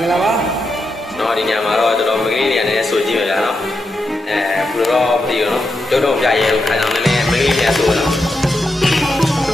မင်္ဂလာပါနော်ဒီညမှာတော့ကျွန်တော်မကလေးတွေကလည်းဆိုကြည့်ရလားနော်အဲဘယ်လိုတော့မသိဘူးနော်တုံ့တုံပြရဲလို့ခါကြောင်လည်းမကလေးတွေကဆိုတော့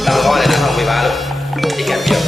တောင်းကောင်းလည်းနှောင်းပေးပါလို့ဒီကပြောပြော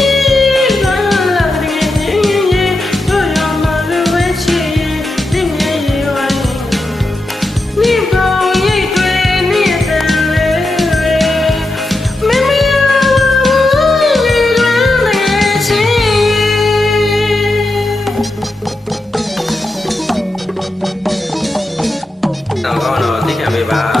va.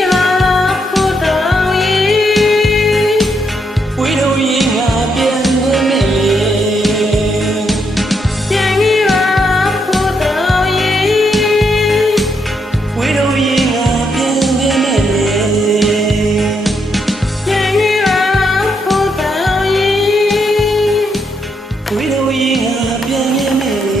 ရီလိုရင်ငါပြန်ရမယ်လေ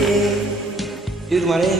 ပြုတယ်မှာလေ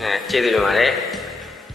အဲကျေးဇူးတင်ပါတယ်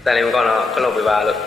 တန်လေးမကောင်းတော့ခလုတ်ပေးပါလို့